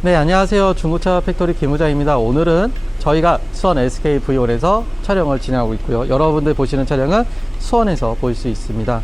네, 안녕하세요. 중고차 팩토리 김우장입니다. 오늘은 저희가 수원 SK V1에서 촬영을 진행하고 있고요. 여러분들 보시는 차량은 수원에서 볼 수 있습니다.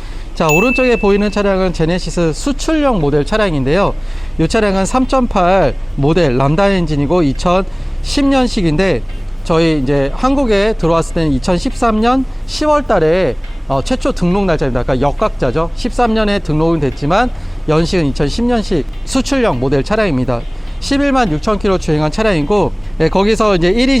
자, 오른쪽에 보이는 차량은 제네시스 수출용 모델 차량인데요. 이 차량은 3.8 모델 람다 엔진이고 2010년식인데 저희 이제 한국에 들어왔을 때는 2013년 10월 달에 어, 최초 등록 날짜입니다. 그러니까 역각자죠. 13년에 등록은 됐지만 연식은 2010년식 수출형 모델 차량입니다. 11만 6천 킬로 주행한 차량이고 예, 거기서 이제 1인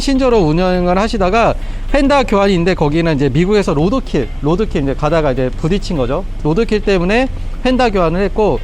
신조로 운영을 하시다가 펜다 교환인데 거기는 이제 미국에서 로드킬 로드킬 이제 가다가 이제 부딪힌 거죠. 로드킬 때문에 펜다 교환을 했고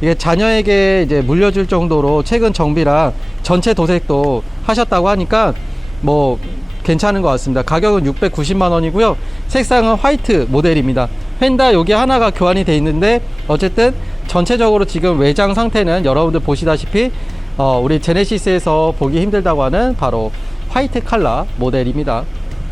이게 자녀에게 이제 물려줄 정도로 최근 정비랑 전체 도색도 하셨다고 하니까 뭐 괜찮은 것 같습니다. 가격은 690만 원이고요. 색상은 화이트 모델입니다. 펜다 여기 하나가 교환이 돼 있는데 어쨌든 전체적으로 지금 외장 상태는 여러분들 보시다시피 어, 우리 제네시스에서 보기 힘들다고 하는 바로 화이트 칼라 모델입니다.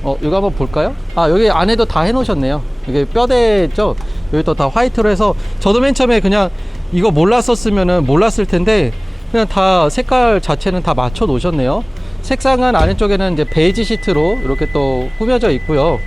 어, 이거 한번 볼까요? 아, 여기 안에도 다 해놓으셨네요. 이게 뼈대죠? 여기 또 다 화이트로 해서 저도 맨 처음에 그냥 이거 몰랐었으면은 몰랐을 텐데 그냥 다 색깔 자체는 다 맞춰 놓으셨네요. 색상은 아래쪽에는 이제 베이지 시트로 이렇게 또 꾸며져 있고요.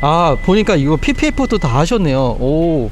아, 보니까 이거 PPF도 다 하셨네요. 오,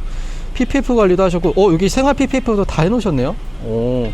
PPF 관리도 하셨고, 어, 여기 생활 PPF도 다 해놓으셨네요. 오,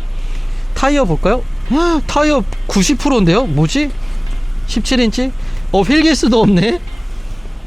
타이어 볼까요? 헉, 타이어 90%인데요? 뭐지? 17인치? 어, 휠기스도 없네?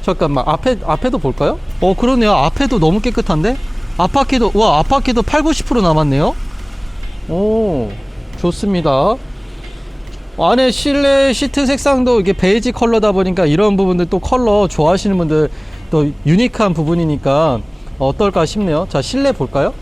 잠깐만, 앞에, 앞에도 볼까요? 어, 그러네요. 앞에도 너무 깨끗한데? 앞바퀴도, 와, 앞바퀴도 8, 90% 남았네요? 오, 좋습니다. 안에 실내 시트 색상도 이게 베이지 컬러다 보니까 이런 부분들 또 컬러 좋아하시는 분들 또 유니크한 부분이니까 어떨까 싶네요. 자, 실내 볼까요?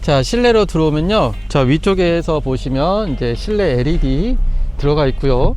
자, 실내로 들어오면요. 자, 위쪽에서 보시면 이제 실내 LED 들어가 있고요.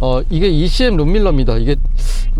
어, 이게 ECM 룸밀러입니다. 이게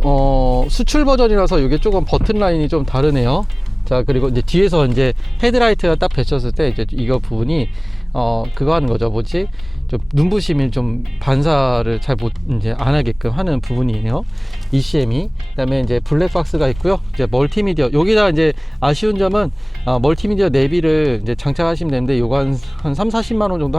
어, 수출 버전이라서 이게 조금 버튼 라인이 좀 다르네요. 자, 그리고 이제 뒤에서 이제 헤드라이트가 딱 비쳤을 때 이제 이거 부분이 어, 그거 하는 거죠. 뭐지? 좀 눈부심이 좀 반사를 잘 못 이제 안 하게끔 하는 부분이에요. ECM이. 그다음에 이제 블랙박스가 있고요. 이제 멀티미디어. 여기다 이제 아쉬운 점은 어, 멀티미디어 내비를 이제 장착하시면 되는데 요거 한, 한 3, 40만 원 정도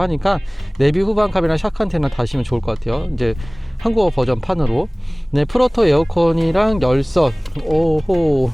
하니까 내비 후방 카메라 샥 안테나 다시면 좋을 것 같아요. 이제 한국어 버전 판으로. 네, 프로토 에어컨이랑 열선. 오호.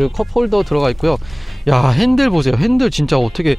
그리고 컵 홀더 들어가 있고요. 야, 핸들 보세요. 핸들 진짜 어떻게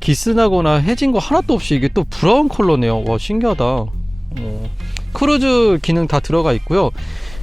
기스나거나 해진 거 하나도 없이 이게 또 브라운 컬러네요. 와, 신기하다. 어, 크루즈 기능 다 들어가 있고요.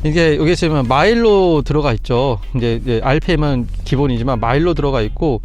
이게 여기 보면 마일로 들어가 있죠. 이제, RPM은 기본이지만 마일로 들어가 있고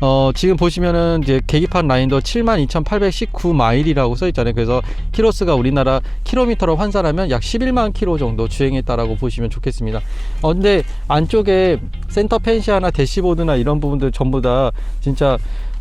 어, 지금 보시면은 이제 계기판 라인도 72,819 마일이라고 써 있잖아요. 그래서 키로스가 우리나라 킬로미터로 환산하면 약 11만 킬로 정도 주행했다라고 보시면 좋겠습니다. 어, 근데 안쪽에 센터 펜시아나 대시보드나 이런 부분들 전부 다 진짜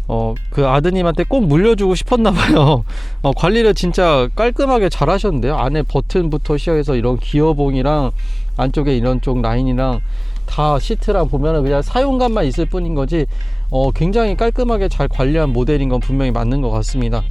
어, 그 아드님한테 꼭 물려주고 싶었나 봐요. 어, 관리를 진짜 깔끔하게 잘 하셨는데요. 안에 버튼부터 시작해서 이런 기어봉이랑 안쪽에 이런 쪽 라인이랑 다 시트랑 보면은 그냥 사용감만 있을 뿐인 거지 어, 굉장히 깔끔하게 잘 관리한 모델인 건 분명히 맞는 것 같습니다.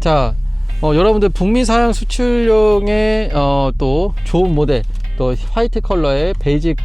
자, 어, 여러분들 북미 사양 수출용의 어, 또 좋은 모델, 또 화이트 컬러의 베이직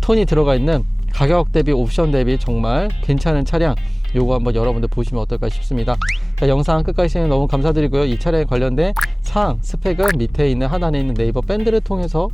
톤이 들어가 있는 가격 대비 옵션 대비 정말 괜찮은 차량 요거 한번 여러분들 보시면 어떨까 싶습니다. 자, 영상 끝까지 너무 감사드리고요. 이 차량에 관련된 사항 스펙은 밑에 있는 하단에 있는 네이버 밴드를 통해서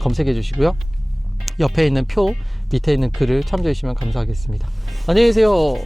검색해 주시고요 옆에 있는 표 밑에 있는 글을 참조해 주시면 감사하겠습니다. 안녕히 계세요